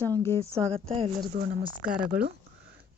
ಚಾನಲ್ಗೆ ಸ್ವಾಗತ. ಎಲ್ಲರಿಗೂ ನಮಸ್ಕಾರಗಳು.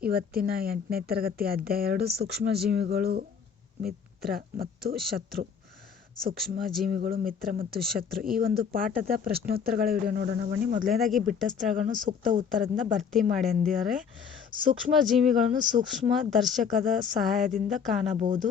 ಇವತ್ತಿನ ಎಂಟನೇ ತರಗತಿ ಅಧ್ಯಾಯ ಎರಡು ಸೂಕ್ಷ್ಮಜೀವಿಗಳು ಮಿತ್ರ ಮತ್ತು ಶತ್ರು. ಸೂಕ್ಷ್ಮಜೀವಿಗಳು ಮಿತ್ರ ಮತ್ತು ಶತ್ರು. ಈ ಒಂದು ಪಾಠದ ಪ್ರಶ್ನೋತ್ತರಗಳ ವಿಡಿಯೋ ನೋಡೋಣ ಬನ್ನಿ. ಮೊದಲನೇದಾಗಿ ಬಿಟ್ಟ ಸ್ಥಳಗಳನ್ನು ಸೂಕ್ತ ಉತ್ತರದಿಂದ ಭರ್ತಿ ಮಾಡಿ ಸೂಕ್ಷ್ಮ ಸೂಕ್ಷ್ಮಜೀವಿಗಳನ್ನು ಸೂಕ್ಷ್ಮ ದರ್ಶಕದ ಸಹಾಯದಿಂದ ಕಾಣಬಹುದು.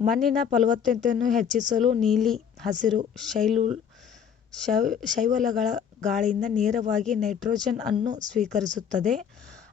ಮಣ್ಣಿನ ಫಲವತ್ತತೆಯನ್ನು ಹೆಚ್ಚಿಸಲು ನೀಲಿ, ಹಸಿರು, ಶೈಲು ಶೈವಲಗಳ ಗಾಳಿಯಿಂದ ನೇರವಾಗಿ ನೈಟ್ರೋಜನ್ ಅನ್ನು ಸ್ವೀಕರಿಸುತ್ತದೆ.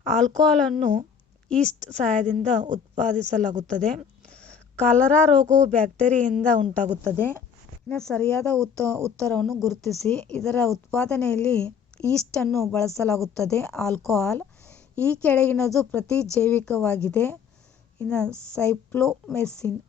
ಆಲ್ಕೋಹಾಲ್ ಅನ್ನು ಈಸ್ಟ್ ಸಹಾಯದಿಂದ ಉತ್ಪಾದಿಸಲಾಗುತ್ತದೆ. ಕಾಲರಾ ರೋಗವು ಬ್ಯಾಕ್ಟೀರಿಯಾದಿಂದ ಉಂಟಾಗುತ್ತದೆ. ಇನ್ನು ಸರಿಯಾದ ಉತ್ತ, ಉತ್ತರವನ್ನು ಗುರುತಿಸಿ. ಇದರ ಉತ್ಪಾದನೆಯಲ್ಲಿ ಈಸ್ಟ್ ಅನ್ನು ಬಳಸಲಾಗುತ್ತದೆ, ಆಲ್ಕೋಹಾಲ್. ಈ ಕೆಳಗಿನದು ಪ್ರತಿಜೈವಿಕವಾಗಿದೆ ಇನ್ನು ಸೈಕ್ಲೋಮೆಸಿನ್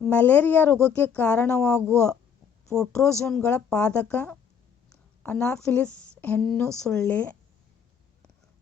ಮಲೇರಿಯಾ ರೋಗಕ್ಕೆ ಕಾರಣವಾಗುವ ಪೊಟ್ರೋಜೋನ್ಗಳ ಪಾದಕ ಅನಾಫಿಲಿಸ್ ಹೆಣ್ಣು ಸೊಳ್ಳೆ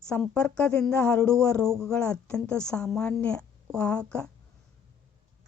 ಸಂಪರ್ಕದಿಂದ ಹರಡುವ ರೋಗಗಳ ಅತ್ಯಂತ ಸಾಮಾನ್ಯ ವಾಹಕ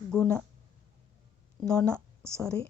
ಗುಣ, ನೊಣ ಸಾರಿ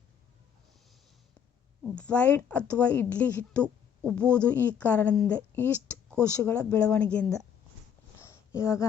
ವೈಡ್ ಅಥವಾ ಇಡ್ಲಿ ಹಿಟ್ಟು ಉಬ್ಬುವುದು ಈ ಕಾರಣದಿಂದ ಈಸ್ಟ್ ಕೋಶಗಳ ಬೆಳವಣಿಗೆಯಿಂದ. ಇವಾಗ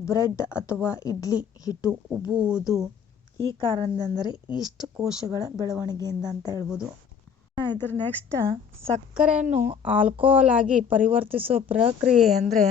ಬ್ರೆಡ್ ಅಥವಾ ಇಡ್ಲಿ ಹಿಟ್ಟು ಉಬ್ಬುವುದು ಈ ಕಾರಣದಿಂದ ಅಂದರೆ ಈಸ್ಟ್ ಕೋಶಗಳ ಬೆಳವಣಿಗೆಯಿಂದ ಅಂತ ಹೇಳ್ಬೋದು. ಇದರ ನೆಕ್ಸ್ಟ್ ಸಕ್ಕರೆಯನ್ನು ಆಲ್ಕೋಹಾಲ್ ಆಗಿ ಪರಿವರ್ತಿಸುವ ಪ್ರಕ್ರಿಯೆ ಅಂದರೆ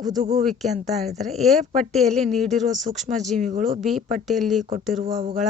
ಹುದುಗುವಿಕೆ ಅಂತ ಹೇಳಿದರೆ, ಎ ಪಟ್ಟಿಯಲ್ಲಿ ನೀಡಿರುವ ಸೂಕ್ಷ್ಮಜೀವಿಗಳು, ಬಿ ಪಟ್ಟಿಯಲ್ಲಿ ಕೊಟ್ಟಿರುವ ಅವುಗಳ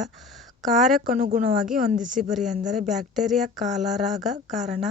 ಕಾರ್ಯಕ್ಕನುಗುಣವಾಗಿ ಹೊಂದಿಸಿ ಬರಿ ಅಂದರೆ ಬ್ಯಾಕ್ಟೀರಿಯಾ ಕಾಲರಾಗ ಕಾರಣ,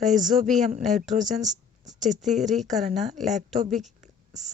ರೈಸೋಬಿಯಂ, ನೈಟ್ರೋಜನ್, ಸ್ಥಿರೀಕರಣ ಲ್ಯಾಕ್ಟೋಬಿಕ್ಸ್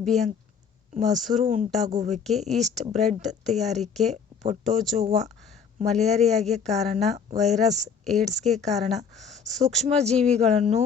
ಬಿಯಂ, ಮೊಸರು ಉಂಟಾಗುವಿಕೆ, ಈಸ್ಟ್ ಬ್ರೆಡ್ ತಯಾರಿಕೆ, ಪೊಟೋಜೋವಾ ಮಲೇರಿಯಾಗೆ ಕಾರಣ, ವೈರಸ್, ಏಡ್ಸ್ಗೆ ಕಾರಣ. ಸೂಕ್ಷ್ಮಜೀವಿಗಳನ್ನು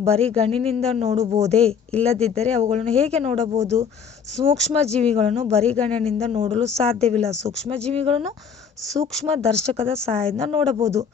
ಬರೀ ಗಣ್ಣಿನಿಂದ ನೋಡಬಹುದೇ? ಇಲ್ಲದಿದ್ದರೆ ಅವುಗಳನ್ನು ಹೇಗೆ ನೋಡಬಹುದು? ಸೂಕ್ಷ್ಮಜೀವಿಗಳನ್ನು ಬರಿಗಣ್ಣಿನಿಂದ ನೋಡಲು ಸಾಧ್ಯವಿಲ್ಲ. ಸೂಕ್ಷ್ಮ ಜೀವಿಗಳನ್ನು ಸೂಕ್ಷ್ಮ ದರ್ಶಕದ ಸಹಾಯದಿಂದ ನೋಡಬಹುದು.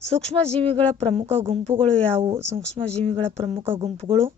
ಸೂಕ್ಷ್ಮಜೀವಿಗಳ ಪ್ರಮುಖ ಗುಂಪುಗಳು ಯಾವುವು? ಸೂಕ್ಷ್ಮ ಜೀವಿಗಳ ಪ್ರಮುಖ ಗುಂಪುಗಳು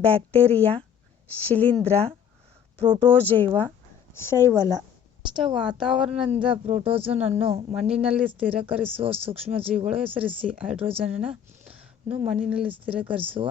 ಬ್ಯಾಕ್ಟೀರಿಯಾ, ಶಿಲೀಂಧ್ರ, ಪ್ರೋಟೋಜೈವ, ಶೈವಲ. ಇಷ್ಟ ವಾತಾವರಣದಿಂದ ಪ್ರೋಟೋಜನ್ ಅನ್ನು ಮಣ್ಣಿನಲ್ಲಿ ಸ್ಥಿರೀಕರಿಸುವ ಸೂಕ್ಷ್ಮಜೀವಿಗಳು ಹೆಸರಿಸಿ. ಹೈಡ್ರೋಜನ್ ಮಣ್ಣಿನಲ್ಲಿ ಸ್ಥಿರೀಕರಿಸುವ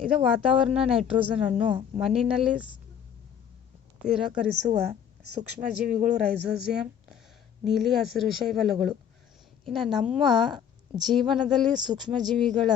ಇದು ವಾತಾವರಣ ನೈಟ್ರೋಜನ್ ಅನ್ನು ಮಣ್ಣಿನಲ್ಲಿ ಸ್ಥಿರೀಕರಿಸುವ ಸೂಕ್ಷ್ಮಜೀವಿಗಳು. ರೈಸೋಸಿಯಮ್ ನೀಲಿ ಹಸಿರು ಶೈವಲಗಳು. ಇನ್ನು ನಮ್ಮ ಜೀವನದಲ್ಲಿ ಸೂಕ್ಷ್ಮಜೀವಿಗಳ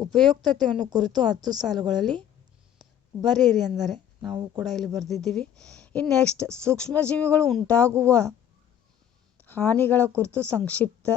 ಉಪಯುಕ್ತತೆಯನ್ನು ಕುರಿತು ಹತ್ತು ಸಾಲುಗಳಲ್ಲಿ ಬರೆಯಿರಿ ಎಂದರೆ ನಾವು ಕೂಡ ಇಲ್ಲಿ ಬರೆದಿದ್ದೀವಿ. ಇನ್ನು ನೆಕ್ಸ್ಟ್ ಸೂಕ್ಷ್ಮಜೀವಿಗಳು ಉಂಟಾಗುವ ಹಾನಿಗಳ ಕುರಿತು ಸಂಕ್ಷಿಪ್ತ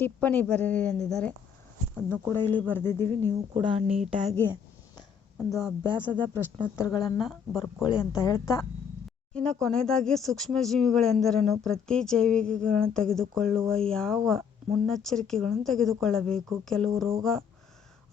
ಟಿಪ್ಪಣಿ ಬರೆಯಿರಿ ಎಂದಿದ್ದಾರೆ. ಅದನ್ನು ಕೂಡ ಇಲ್ಲಿ ಬರೆದಿದ್ದೀವಿ. ನೀವು ಕೂಡ ನೀಟಾಗಿ ಒಂದು ಅಭ್ಯಾಸದ ಪ್ರಶ್ನೋತ್ತರಗಳನ್ನು ಬರ್ಕೊಳ್ಳಿ ಅಂತ ಹೇಳ್ತಾ. ಇನ್ನು ಕೊನೆಯದಾಗಿ ಸೂಕ್ಷ್ಮಜೀವಿಗಳೆಂದರೇನು? ಪ್ರತಿ ಜೈವಿಕಗಳನ್ನು ತೆಗೆದುಕೊಳ್ಳುವ ಯಾವ ಮುನ್ನೆಚ್ಚರಿಕೆಗಳನ್ನು ತೆಗೆದುಕೊಳ್ಳಬೇಕು? ಕೆಲವು ರೋಗ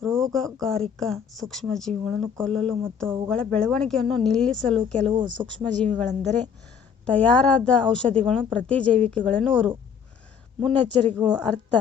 ರೋಗಗಾರಿಕ ಸೂಕ್ಷ್ಮಜೀವಿಗಳನ್ನು ಕೊಲ್ಲಲು ಮತ್ತು ಅವುಗಳ ಬೆಳವಣಿಗೆಯನ್ನು ನಿಲ್ಲಿಸಲು ಕೆಲವು ಸೂಕ್ಷ್ಮಜೀವಿಗಳೆಂದರೆ ತಯಾರಾದ ಔಷಧಿಗಳನ್ನು ಪ್ರತಿಜೈವಿಕಗಳೆನ್ನುವರು ಮುನ್ನೆಚ್ಚರಿಕೆಗಳು ಅರ್ಥ.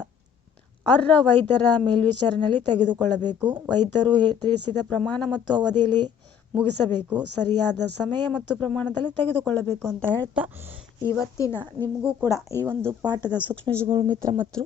ಅರ್ಹ ವೈದ್ಯರ ಮೇಲ್ವಿಚಾರಣೆಯಲ್ಲಿ ತೆಗೆದುಕೊಳ್ಳಬೇಕು. ವೈದ್ಯರು ತಿಳಿಸಿದ ಪ್ರಮಾಣ ಮತ್ತು ಅವಧಿಯಲ್ಲಿ ಮುಗಿಸಬೇಕು. ಸರಿಯಾದ ಸಮಯ ಮತ್ತು ಪ್ರಮಾಣದಲ್ಲಿ ತೆಗೆದುಕೊಳ್ಳಬೇಕು ಅಂತ ಹೇಳ್ತಾ ಇವತ್ತಿನ ನಿಮಗೂ ಕೂಡ ಈ ಒಂದು ಪಾಠದ ಸೂಕ್ಷ್ಮಜೀವಿಗಳು ಮಿತ್ರ ಮತ್ತು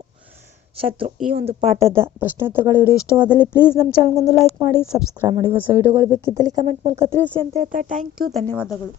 ಶತ್ರು ಈ ಒಂದು ಪಾಠದ ಪ್ರಶ್ನೋತ್ತರಗಳು ವಿಡಿಯೋ ಇಷ್ಟವಾದಲ್ಲಿ ಪ್ಲೀಸ್ ನಮ್ಮ ಚಾನಲ್ಗೊಂದು ಲೈಕ್ ಮಾಡಿ ಸಬ್ಸ್ಕ್ರೈಬ್ ಮಾಡಿ. ಹೊಸ ವಿಡಿಯೋಗಳು ಬೇಕಿದ್ದಲ್ಲಿ ಕಮೆಂಟ್ ಮೂಲಕ ತಿಳಿಸಿ ಅಂತ ಹೇಳ್ತಾ ಥ್ಯಾಂಕ್ ಯು ಧನ್ಯವಾದಗಳು.